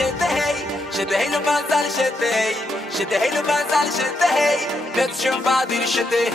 shitei shitei no bazal shitei shitei no bazal shitei bet shon vadir shitei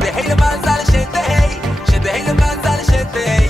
shitei no bazal shitei shitei no bazal shitei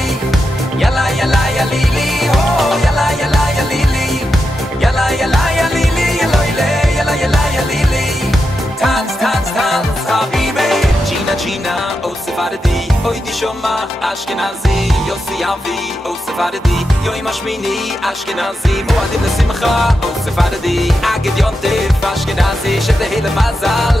ספרדי אוי די שומח אשכנזי יוסי אבי אוי ספרדי יוי משמיני אשכנזי מועדים לשמחה אוי ספרדי אגד יונטף אשכנזי שזה הילה מזל